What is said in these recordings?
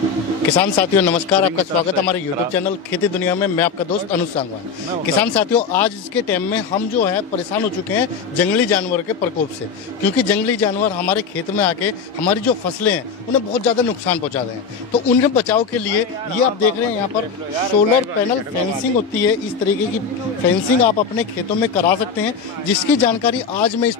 Thank you किसान साथियों नमस्कार आपका स्वागत है हमारे यूट्यूब चैनल खेती दुनिया में। मैं आपका दोस्त अनुज सांगवान। किसान साथियों आज के टाइम में हम जो है परेशान हो चुके हैं जंगली जानवर के प्रकोप से। क्योंकि जंगली जानवर हमारे खेत में आके हमारी जो फ़सलें हैं उन्हें बहुत ज़्यादा नुकसान पहुँचा रहे हैं। तो उन्हें बचाव के लिए ये आप देख रहे हैं यहाँ पर सोलर पैनल फेंसिंग होती है। इस तरीके की फेंसिंग आप अपने खेतों में करा सकते हैं जिसकी जानकारी आज मैं इस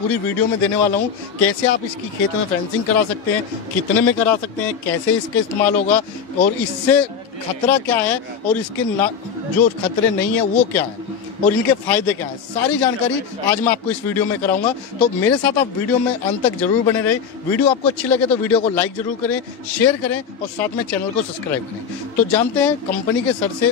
पूरी वीडियो में देने वाला हूँ। कैसे आप इसकी खेत में फेंसिंग करा सकते हैं कितने में करा सकते हैं कैसे इसका इस्तेमाल होगा और इससे खतरा क्या है और इसके ना जो खतरे नहीं है वो क्या है? और इनके फ़ायदे क्या हैं? सारी जानकारी आज मैं आपको इस वीडियो में कराऊँगा। तो मेरे साथ आप वीडियो में अंत तक ज़रूर बने रहे। वीडियो आपको अच्छी लगे तो वीडियो को लाइक ज़रूर करें शेयर करें और साथ में चैनल को सब्सक्राइब करें। तो जानते हैं कंपनी के सर से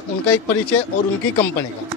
उनका एक परिचय और उनकी कंपनी का।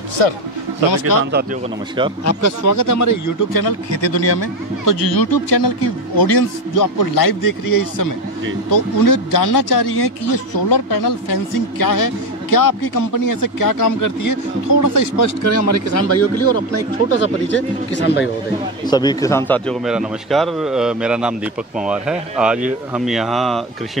सर नमस्कार। साथियों को नमस्कार। आपका स्वागत है हमारे YouTube चैनल खेती दुनिया में। तो जो YouTube चैनल की ऑडियंस जो आपको लाइव देख रही है इस समय तो उन्हें जानना चाह रही है कि ये सोलर पैनल फेंसिंग क्या है? क्या आपकी कंपनी ऐसे क्या काम करती है? थोड़ा सा स्पष्ट करें हमारे किसान भाइयों के लिए और अपना एक छोटा सा परिचय किसान भाइयों को दें। सभी किसान साथियों को मेरा नमस्कार। मेरा नाम दीपक पवार है। आज हम यहाँ कृषि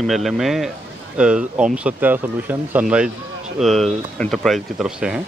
मेले में Om Satya solution sunrise enterprise की तरफ़ से हैं।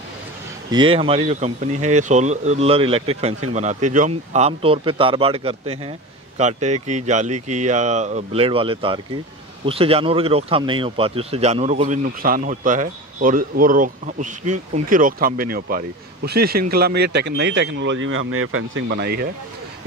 ये हमारी जो कंपनी है ये सोलर इलेक्ट्रिक फेंसिंग बनाती है जो हम आम तौर पे तार बाड़ करते हैं। कांटे की जाली की या ब्लेड वाले तार की उससे जानवरों की रोकथाम नहीं हो पाती उससे जानवरों को भी नुकसान होता है और वो रोक उसकी उनकी रोकथाम भी नहीं हो पा रही। उसी श्रृंखला में ये टेक, नई टेक्नोलॉजी में हमने ये फेंसिंग बनाई है।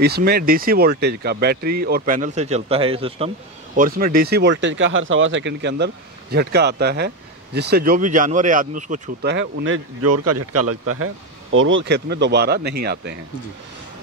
इसमें डीसी वोल्टेज का बैटरी और पैनल से चलता है ये सिस्टम और इसमें डीसी वोल्टेज का हर सवा सेकंड के अंदर झटका आता है जिससे जो भी जानवर या आदमी उसको छूता है उन्हें ज़ोर का झटका लगता है और वो खेत में दोबारा नहीं आते हैं। जी।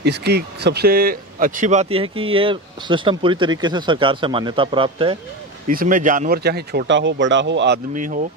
इसकी सबसे अच्छी बात यह है कि ये सिस्टम पूरी तरीके से सरकार से मान्यता प्राप्त है। इसमें जानवर चाहे छोटा हो, बड़ा हो, आदमी हो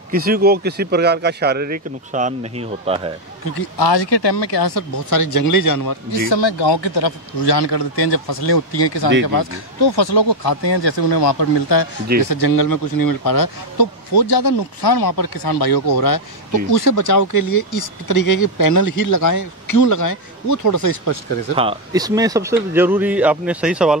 किसी को किसी प्रकार का शारीरिक नुकसान नहीं होता है। क्योंकि आज के टाइम में क्या है सर बहुत सारे जंगली जानवर। इस समय गाँव की तरफ़ रुझान कर देते हैं जब फ़सलें उगती हैं किसान के पास तो फ़सलों को खाते हैं जैसे उन्हें वहाँ पर मिलता है जैसे जंगल में कुछ नहीं मिल पा रहा है तो बहुत ज़्यादा नुकसान वहाँ पर किसान भाइयों को हो रहा है। तो उसे बचाव के लिए इस तरीके के पैनल ही लगाएँ क्यों लगाएँ वो थोड़ा सा स्पष्ट करें सर। हाँ इसमें सबसे ज़रूरी आपने सही सवाल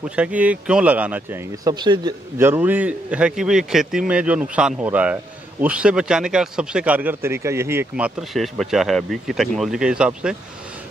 पूछा कि ये क्यों लगाना चाहिए। सबसे ज़रूरी है कि भाई खेती में जो नुकसान हो रहा है उससे बचाने का सबसे कारगर तरीका यही एकमात्र शेष बचा है अभी की टेक्नोलॉजी के हिसाब से।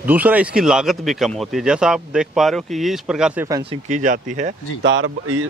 दूसरा इसकी लागत भी कम होती है। जैसा आप देख पा रहे हो कि ये इस प्रकार से फेंसिंग की जाती है। तार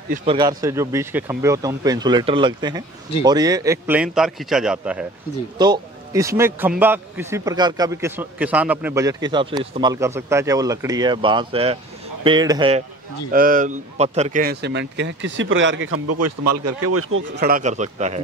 इस प्रकार से जो बीच के खंभे होते हैं उन पे इंसुलेटर लगते हैं और ये एक प्लेन तार खींचा जाता है। तो इसमें खंबा किसी प्रकार का भी किस, किसान अपने बजट के हिसाब से इस्तेमाल कर सकता है चाहे वो लकड़ी है बाँस है पेड़ है पत्थर के हैं सीमेंट के हैं किसी प्रकार के खंभे को इस्तेमाल करके वो इसको खड़ा कर सकता है।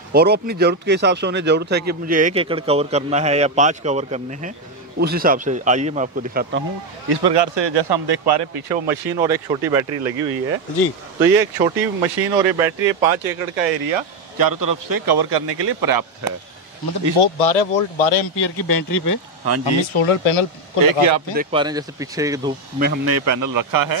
और वो अपनी ज़रूरत के हिसाब से उन्हें ज़रूरत है कि मुझे एक एकड़ कवर करना है या पाँच कवर करने हैं उस हिसाब से आइए मैं आपको दिखाता हूँ। इस प्रकार से जैसा हम देख पा रहे हैं पीछे वो मशीन और एक छोटी बैटरी लगी हुई है। जी। तो ये एक छोटी मशीन और ये बैटरी पाँच एकड़ का एरिया चारों तरफ़ से कवर करने के लिए पर्याप्त है। मतलब इस- बारह वोल्ट बारह एम्पियर की बैटरी पे हाँ जी। हम इस सोलर पैनल को एक लगा आप देख पा रहे हैं जैसे पीछे धूप में हमने ये पैनल रखा है।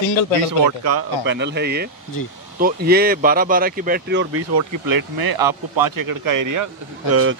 सिंगल 20 वोट का हाँ। पैनल है ये। जी। तो ये 12 12 की बैटरी और 20 वोट की प्लेट में आपको पाँच एकड़ का एरिया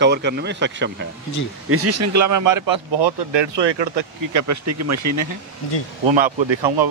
कवर करने में सक्षम है। जी। इसी श्रृंखला में हमारे पास बहुत डेढ़ सौ एकड़ तक की कैपेसिटी की मशीनें हैं। जी। वो मैं आपको दिखाऊँगा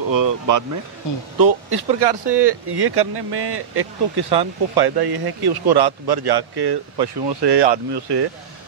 बाद में। हम्म, तो इस प्रकार से ये करने में एक तो किसान को फ़ायदा ये है कि उसको रात भर जाग के पशुओं से आदमियों से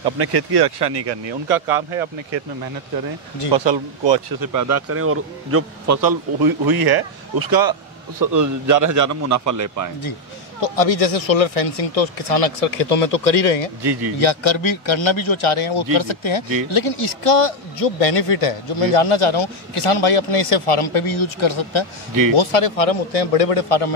अपने खेत की रक्षा नहीं करनी है। उनका काम है अपने खेत में मेहनत करें फ़सल को अच्छे से पैदा करें और जो फ़सल हुई, हुई है उसका ज़्यादा से ज़्यादा मुनाफा ले पाए। जी। तो अभी जैसे सोलर फेंसिंग तो किसान अक्सर खेतों में तो कर ही रहे हैं। जी जी या कर भी करना भी जो चाह रहे हैं वो जी, कर सकते हैं। लेकिन इसका जो बेनिफिट है जो मैं जानना चाह रहा हूँ किसान भाई अपने इसे फार्म पे भी यूज़ कर सकता है। बहुत सारे फार्म होते हैं बड़े बड़े फार्म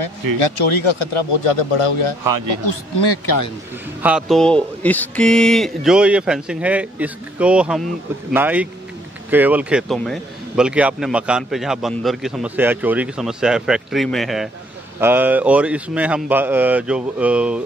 है यहाँ चोरी का खतरा बहुत ज़्यादा बढ़ा हुआ है। हाँ जी, तो हाँ। उसमें क्या है? हाँ तो इसकी जो ये फेंसिंग है इसको हम ना ही केवल खेतों में बल्कि आपने मकान पे जहाँ बंदर की समस्या है चोरी की समस्या है फैक्ट्री में है और इसमें हम जो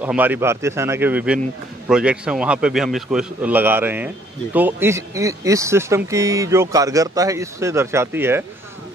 हमारी भारतीय सेना के विभिन्न प्रोजेक्ट्स हैं वहाँ पे भी हम इसको इस- लगा रहे हैं। तो इस इस सिस्टम की जो कारगरता है इससे दर्शाती है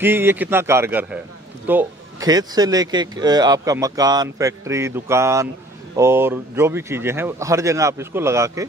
कि ये कितना कारगर है। तो खेत से लेके आपका मकान फैक्ट्री दुकान और जो भी चीज़ें हैं हर जगह आप इसको लगा के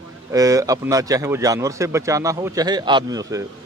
अपना चाहे वो जानवर से बचाना हो चाहे आदमियों से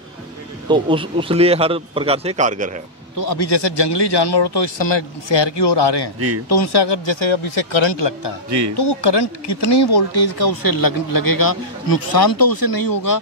तो उस उस लिए हर प्रकार से कारगर है। तो अभी जैसे जंगली जानवर तो इस समय शहर की ओर आ रहे हैं। जी। तो उनसे अगर जैसे अभी से करंट लगता है जी। तो वो करंट कितनी वोल्टेज का उसे लग, लगेगा? नुकसान तो उसे नहीं होगा?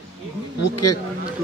वो क्या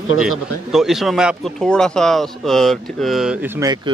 थोड़ा सा बताएँ। तो इसमें मैं आपको थोड़ा सा इसमें एक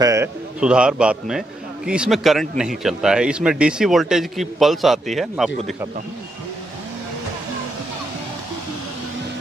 है सुधार बात में कि इसमें करंट नहीं चलता है। इसमें डीसी वोल्टेज की पल्स आती है मैं आपको दिखाता हूँ।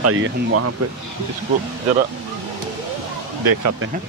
आइए हम वहाँ पे इसको जरा दिखाते हैं।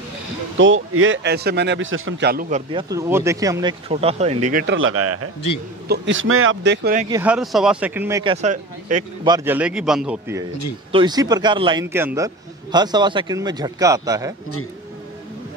तो ये ऐसे मैंने अभी सिस्टम चालू कर दिया तो वो देखिए हमने एक छोटा सा इंडिकेटर लगाया है। जी। तो इसमें आप देख रहे हैं कि हर सवा सेकंड में एक ऐसा एक बार जलेगी बंद होती है ये। जी। तो इसी प्रकार लाइन के अंदर हर सवा सेकंड में झटका आता है। जी।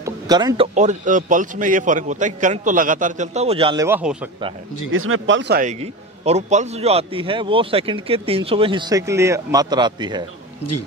तो करंट और पल्स में ये फ़र्क होता है कि करंट तो लगातार चलता है वो जानलेवा हो सकता है। जी। इसमें पल्स आएगी और वो पल्स जो आती है वो सेकंड के 300वें हिस्से के लिए मात्र आती है। जी।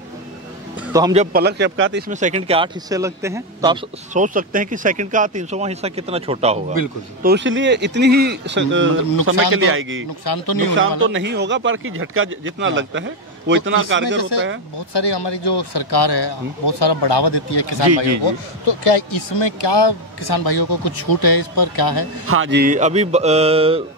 तो हम जब पलक चपकाते इसमें सेकंड के आठ हिस्से लगते हैं तो आप सोच सकते हैं कि सेकंड का तीन हिस्सा कितना छोटा होगा। बिल्कुल। तो इसलिए इतनी ही समय के लिए तो- आएगी। नुकसान तो नहीं नुकसान तो नहीं होगा पर कि झटका जितना लगता है वो तो इतना कारगर होता है? बहुत सारी हमारी जो सरकार है बहुत सारा बढ़ावा देती है जी, किसान भाइयों जी, को। तो क्या इसमें क्या किसान भाइयों को कुछ छूट है? इस पर क्या है? हाँ जी अभी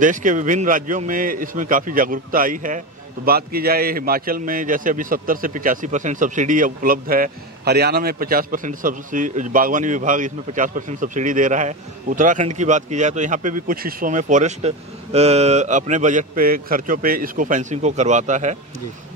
देश के विभिन्न राज्यों में इसमें काफ़ी जागरूकता आई है। तो बात की जाए हिमाचल में जैसे अभी 70 से पिचासी परसेंट सब्सिडी उपलब्ध है हरियाणा में 50 परसेंट सब्सिडी बागवानी विभाग इसमें 50 परसेंट सब्सिडी दे रहा है। उत्तराखंड की बात की जाए तो यहाँ पे भी कुछ हिस्सों में फॉरेस्ट अपने बजट पे खर्चों पे इसको फेंसिंग को करवाता है।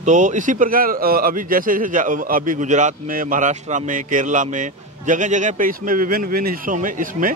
तो इसी प्रकार अभी जैसे जैसे अभी गुजरात में महाराष्ट्र में केरला में जगह जगह पे इसमें विभिन्न विभिन्न हिस्सों में इसमें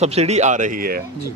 सब्सिडी आ रही है। जी।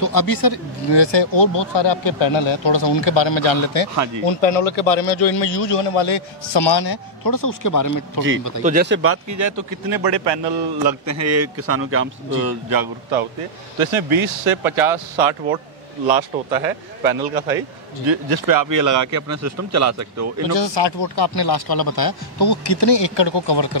तो अभी सर जैसे और बहुत सारे आपके पैनल हैं थोड़ा सा उनके बारे में जान लेते हैं। हाँ जी। उन पैनलों के बारे में जो इनमें यूज़ होने वाले सामान है थोड़ा सा उसके बारे में थोड़ा जी बताइए। तो जैसे बात की जाए तो कितने बड़े पैनल लगते हैं ये किसानों के आम जागरूकता होती? है तो इसमें 20 से पचास साठ वोट लास्ट होता है पैनल का साइज़। जि, जिस पे आप ये लगा के अपना सिस्टम चला सकते हो। तो जैसे साठ वोट का आपने लास्ट वाला बताया तो वो कितने एकड़ को कवर कर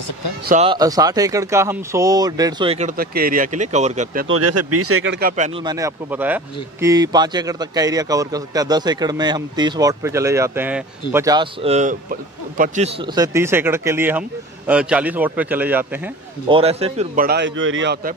सकता है? सा, साठ एकड़ का हम सौ डेढ़ सौ एकड़ तक के एरिया के लिए कवर करते हैं। तो जैसे 20 एकड़ का पैनल मैंने आपको बताया। कि पाँच एकड़ तक का एरिया कवर कर सकता है। 10 एकड़ में हम 30 वॉट पे चले जाते हैं। 50 पच्चीस से 30 एकड़ के लिए हम चालीस वॉट पे चले जाते हैं। और ऐसे फिर बड़ा जो एरिया होता है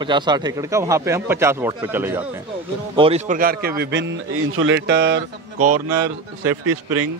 पचास साठ एकड़ का वहाँ पे हम 50 वॉट पे चले जाते हैं। और इस प्रकार के विभिन्न insulator corner safety spring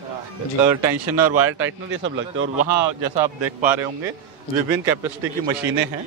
tensioner wire tightener ये सब लगते हैं। और वहाँ जैसा आप देख पा रहे होंगे विभिन्न कैपेसिटी की मशीनें हैं।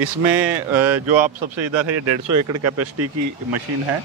इसमें जो आप सबसे इधर है ये डेढ़ सौ एकड़ कैपेसिटी की मशीन है।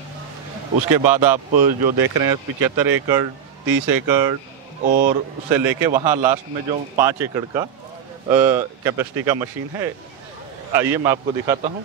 उसके बाद आप जो देख रहे हैं पिचहत्तर एकड़ तीस एकड़ और उससे लेके वहाँ लास्ट में जो पाँच एकड़ का कैपेसिटी का मशीन है। आइए मैं आपको दिखाता हूँ।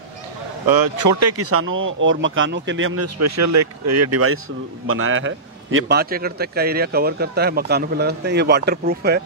छोटे किसानों और मकानों के लिए हमने स्पेशल एक ये डिवाइस बनाया है। ये पाँच एकड़ तक का एरिया कवर करता है मकानों पे लगा सकते हैं। ये वाटर प्रूफ है।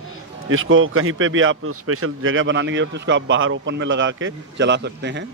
इसको कहीं पे भी आप स्पेशल जगह बनाने की ज़रूरत है, इसको आप बाहर ओपन में लगा के चला सकते हैं।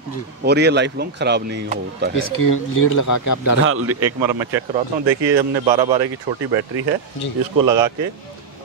और ये लाइफ लॉन्ग खराब नहीं होता है। इसकी लीड लगा के आप हाँ एक बार मैं चेक करवाता हूँ। देखिए हमने बारह बारह की छोटी बैटरी है। इसको लगा के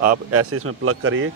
आप ऐसे इसमें प्लग करिए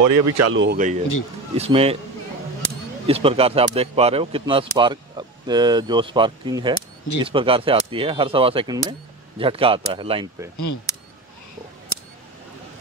और ये अभी चालू हो गई है। इसमें इस प्रकार से आप देख पा रहे हो कितना स्पार्क जो स्पार्किंग है इस प्रकार से आती है। हर सवा सेकंड में झटका आता है लाइन पे। हम्म।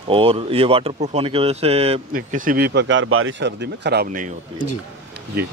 और ये वाटर प्रूफ होने की वजह से किसी भी प्रकार बारिश सर्दी में खराब नहीं होती है। जी। जी।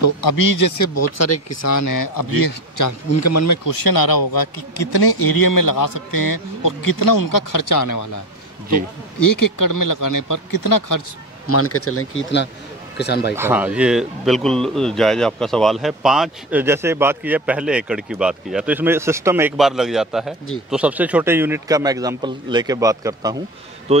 तो अभी जैसे बहुत सारे किसान हैं अभी चाह- उनके मन में क्वेश्चन आ रहा होगा कि कितने एरिया में लगा सकते हैं और कितना उनका खर्चा आने वाला है। जी। तो एक एकड़ में लगाने पर कितना खर्च मान के चलें कि इतना किसान भाई का? हाँ ये बिल्कुल जायज़ आपका सवाल है। पाँच जैसे बात की जाए पहले एकड़ की बात की जाए तो इसमें सिस्टम एक बार लग जाता है। तो सबसे छोटे यूनिट का मैं एग्जांपल लेके बात करता हूँ। तो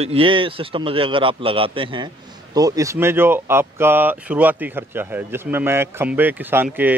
ये सिस्टम मुझे अगर आप लगाते हैं तो इसमें जो आपका शुरुआती खर्चा है जिसमें मैं खम्बे किसान के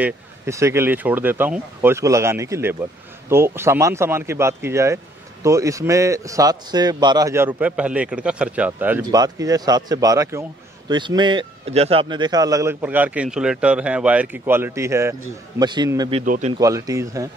हिस्से के लिए छोड़ देता हूँ और इसको लगाने की लेबर तो सामान सामान की बात की जाए तो इसमें सात से बारह हज़ार रुपये पहले एकड़ का खर्चा आता है। जब बात की जाए सात से बारह क्यों? तो इसमें जैसा आपने देखा अलग अलग प्रकार के इंसुलेटर हैं वायर की क्वालिटी है मशीन में भी दो तीन क्वालिटीज हैं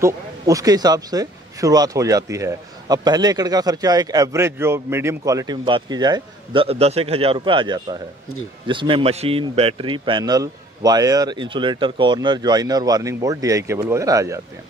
तो उसके हिसाब से शुरुआत हो जाती है। अब पहले एकड़ का खर्चा एक एवरेज जो मीडियम क्वालिटी में बात की जाए द, दस एक हज़ार रुपये आ जाता है। जिसमें machine battery panel wire insulator corner joiner warning board DI cable वगैरह आ जाते हैं।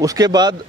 उसके बाद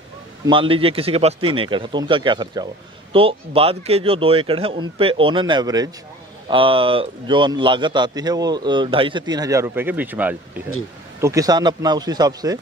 मान लीजिए किसी के पास तीन एकड़ है तो उनका क्या खर्चा हुआ तो बाद के जो दो एकड़ है उन पे ऑन एन एवरेज जो लागत आती है वो ढाई से तीन हज़ार रुपए के बीच में आ जाती है। जी। तो किसान अपना उस हिसाब से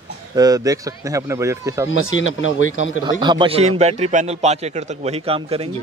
देख सकते हैं अपने बजट के हिसाब मशीन अपना वही काम कर देगी। हाँ मशीन बैटरी पैनल पाँच एकड़ तक वही काम करेंगे।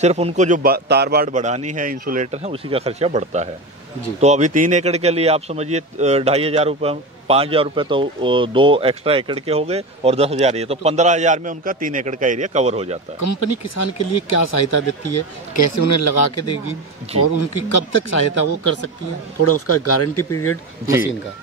सिर्फ़ उनको जो तार बाड़ बढ़ानी है इंसुलेटर है उसी का खर्चा बढ़ता है। जी। तो अभी तीन एकड़ के लिए आप समझिए ढाई हज़ार रुपये पाँच हज़ार रुपये तो दो एक्स्ट्रा एकड़ के हो गए और दस हज़ार ये। तो पंद्रह हज़ार में उनका तीन एकड़ का एरिया कवर हो जाता है। कंपनी किसान के लिए क्या सहायता देती है? कैसे उन्हें लगा के देगी? और उनकी कब तक सहायता वो कर सकती है? थोड़ा उसका गारंटी पीरियड मशीन का।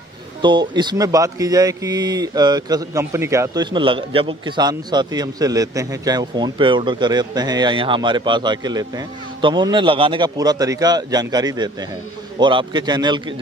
तो इसमें बात की जाए कि कंपनी क्या? तो इसमें लग, जब किसान साथी हमसे लेते हैं चाहे वो फ़ोन पे ऑर्डर कर लेते हैं या यहाँ हमारे पास आके लेते हैं तो हम उन्हें लगाने का पूरा तरीका जानकारी देते हैं। और आपके चैनल के,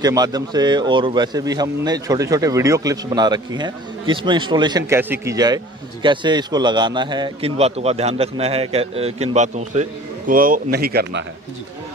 के माध्यम से और वैसे भी हमने छोटे छोटे वीडियो क्लिप्स बना रखी हैं कि इसमें इंस्टॉलेशन कैसे की जाए कैसे इसको लगाना है किन बातों का ध्यान रखना है किन बातों से को नहीं करना है।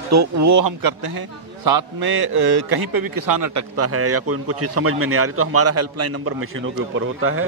तो वो हम करते हैं। साथ में कहीं पे भी किसान अटकता है या कोई उनको चीज़ समझ में नहीं आ रही तो हमारा हेल्पलाइन नंबर मशीनों के ऊपर होता है।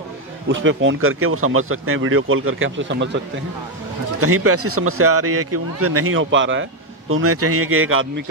उस पर फ़ोन करके वो समझ सकते हैं वीडियो कॉल करके हमसे समझ सकते हैं। कहीं पे ऐसी समस्या आ रही है कि उनसे नहीं हो पा रहा है तो उन्हें चाहिए कि एक आदमी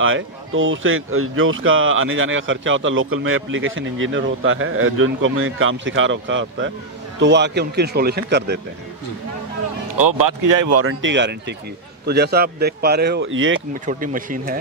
आए तो उसे जो उसका आने जाने का खर्चा होता है लोकल में एप्लीकेशन इंजीनियर होता है जो इनको हमने काम सिखा रखा होता है तो वो आके उनकी इंस्टॉलेशन कर देते हैं। और बात की जाए वारंटी गारंटी की तो जैसा आप देख पा रहे हो ये एक छोटी मशीन है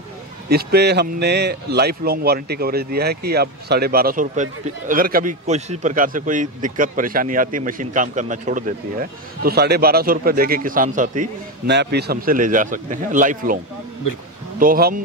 इस पर हमने लाइफ लॉन्ग वारंटी कवरेज दिया है कि आप साढ़े बारह सौ रुपये अगर कभी किसी प्रकार से कोई दिक्कत परेशानी आती है मशीन काम करना छोड़ देती है तो साढ़े बारह सौ रुपये दे के किसान साथी नया पीस हमसे ले जा सकते हैं लाइफ लॉन्ग बिल्कुल। तो हम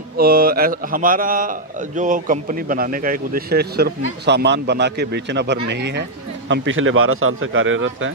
ऐ- हमारा जो कंपनी बनाने का एक उद्देश्य सिर्फ़ सामान बना के बेचना भर नहीं है। हम पिछले 12 साल से कार्यरत हैं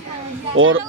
और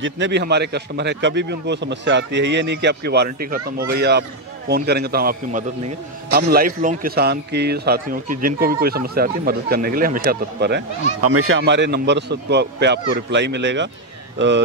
जितने भी हमारे कस्टमर हैं कभी भी उनको समस्या आती है ये नहीं कि आपकी वारंटी ख़त्म हो गई या आप फ़ोन करेंगे तो हम आपकी मदद नहीं है हम लाइफ लॉन्ग किसान की साथियों की जिनको भी कोई समस्या आती है मदद करने के लिए हमेशा तत्पर हैं। हमेशा हमारे नंबर पे आपको रिप्लाई मिलेगा।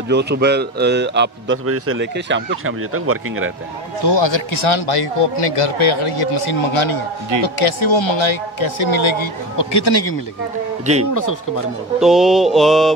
जो सुबह आप 10 बजे से लेके शाम को 6 बजे तक वर्किंग रहते हैं। तो अगर किसान भाई को अपने घर पे अगर ये मशीन मंगानी है जी। तो कैसे वो मंगाए कैसे मिलेगी और कितने की मिलेगी? जी। थोड़ा सा उसके बारे में तो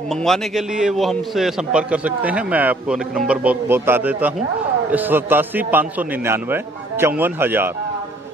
मंगवाने के लिए वो हमसे संपर्क कर सकते हैं। मैं आपको एक नंबर बहुत बता देता हूँ। सतासी पाँच सौ निन्यानवे चौवन हज़ार।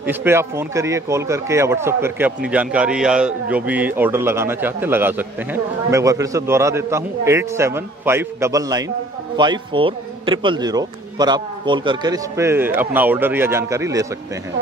इस पे आप फ़ोन करिए कॉल करके या व्हाट्सअप करके अपनी जानकारी या जो भी ऑर्डर लगाना चाहते हैं लगा सकते हैं। मैं वह फिर से दोहरा देता हूँ eight seven five double nine five four triple zero पर आप कॉल करके इस पे अपना ऑर्डर या जानकारी ले सकते हैं।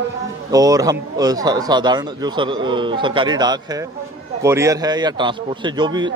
और हम साधारण जो सर, सरकारी डाक है कोरियर है या ट्रांसपोर्ट से जो भी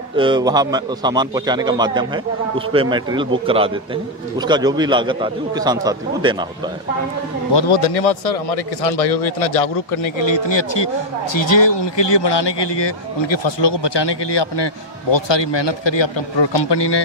वहाँ सामान पहुँचाने का माध्यम है, उस पर मटेरियल बुक करा देते हैं। उसका जो भी लागत आती है, वो किसान साथी को देना होता है। बहुत बहुत धन्यवाद सर हमारे किसान भाइयों को इतना जागरूक करने के लिए, इतनी अच्छी चीज़ें उनके लिए बनाने के लिए, उनकी फ़सलों को बचाने के लिए आपने बहुत सारी मेहनत करी, अपना कंपनी ने,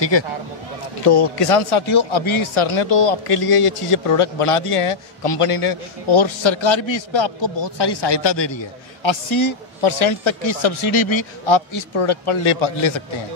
ठीक है? तो किसान साथियों, अभी सर ने तो आपके लिए ये चीज़ें प्रोडक्ट बना दिए हैं कंपनी ने, और सरकार भी इस पर आपको बहुत सारी सहायता दे रही है। 80 परसेंट तक की सब्सिडी भी आप इस प्रोडक्ट पर ले पा- ले सकते हैं।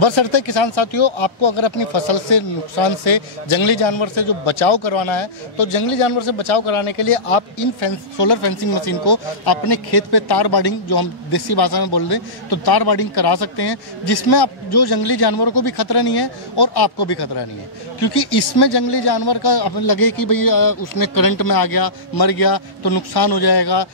बशर्ते किसान साथियों, आपको अगर अपनी फ़सल से नुकसान से, जंगली जानवर से जो बचाव करवाना है तो जंगली जानवर से बचाव कराने के लिए आप इन फेंस, सोलर फेंसिंग मशीन को अपने खेत पे तार बाडिंग, जो हम देसी भाषा में बोल दें तो तार बाडिंग करा सकते हैं, जिसमें आप, जो जंगली जानवरों को भी खतरा नहीं है और आपको भी खतरा नहीं है। क्योंकि इसमें जंगली जानवर का लगे कि भाई उसने करंट में आ गया, मर गया तो नुकसान हो जाएगा,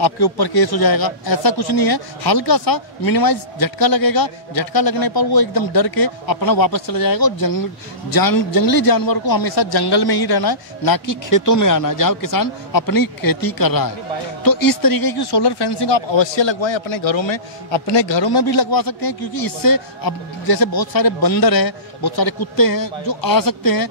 आपके ऊपर केस हो जाएगा, ऐसा कुछ नहीं है। हल्का सा मिनिमाइज झटका लगेगा। झटका लगने पर वो एकदम डर के अपना वापस चला जाएगा और जंग, जान जंगली जानवर को हमेशा जंगल में ही रहना है ना कि खेतों में आना है जहाँ किसान अपनी खेती कर रहा है। तो इस तरीके की सोलर फेंसिंग आप अवश्य लगवाएँ अपने घरों में। अपने घरों में भी लगवा सकते हैं क्योंकि इससे अब जैसे बहुत सारे बंदर हैं बहुत सारे कुत्ते हैं जो आ सकते हैं।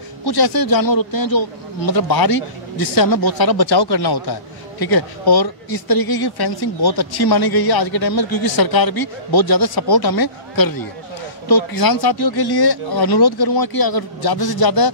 कुछ ऐसे जानवर होते हैं जो मतलब बाहरी जिससे हमें बहुत सारा बचाव करना होता है। ठीक है? और इस तरीके की फेंसिंग बहुत अच्छी मानी गई है आज के टाइम में, क्योंकि सरकार भी बहुत ज़्यादा सपोर्ट हमें कर रही है। तो किसान साथियों के लिए अनुरोध करूँगा कि अगर ज़्यादा से ज़्यादा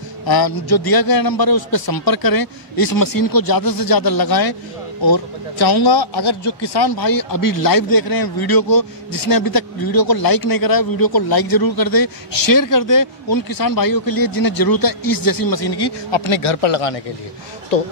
जो दिया गया नंबर है, उस पर संपर्क करें, इस मशीन को ज़्यादा से ज़्यादा लगाएँ। और चाहूँगा अगर जो किसान भाई अभी लाइव देख रहे हैं वीडियो को, जिसने अभी तक वीडियो को लाइक नहीं करा है वीडियो को लाइक ज़रूर कर दे शेयर कर दे उन किसान भाइयों के लिए जिन्हें ज़रूरत है इस जैसी मशीन की अपने घर पर लगाने के लिए। तो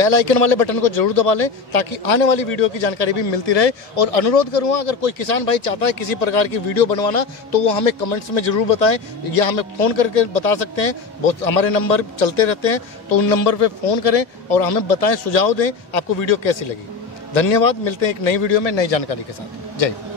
बेल आइकन वाले बटन को ज़रूर दबा लें ताकि आने वाली वीडियो की जानकारी भी मिलती रहे। और अनुरोध करूँगा, अगर कोई किसान भाई चाहता है किसी प्रकार की वीडियो बनवाना तो वो हमें कमेंट्स में ज़रूर बताएँ या हमें फ़ोन करके बता सकते हैं। बहुत, हमारे नंबर चलते रहते हैं तो उन नंबर पर फ़ोन करें और हमें बताएँ, सुझाव दें आपको वीडियो कैसी लगी। धन्यवाद, मिलते हैं एक नई वीडियो में नई जानकारी के साथ। जय।